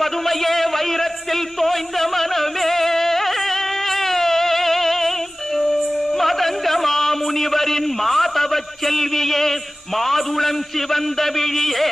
பதுமையே வைரத்தில் தோய்ந்த மனமே. மதங்க மாமுனிவரின் மாதவ செல்வியே மாதுளம் சிவந்த விழியே.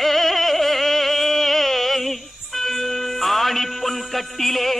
ஆணிப்பொன் கட்டிலே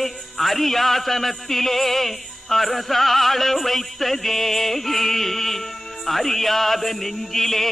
அரியாசனத்திலே அரசாள வைத்த தேவி. அறியாத நெஞ்சிலே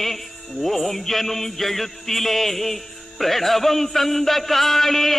ஓம் எனும் எழுத்திலே பிரணவம் தந்த காளி.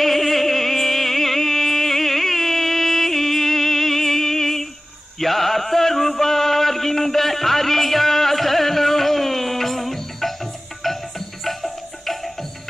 யார் தருவார் இந்த அரியாசனம்?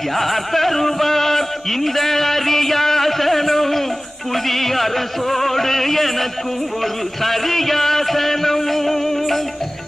யார் தருவார் இந்த அரியாசனம்? புதிய அரசோடு எனக்கும் ஒரு சரியாசனம்.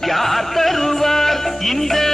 யார் தருவார் இந்த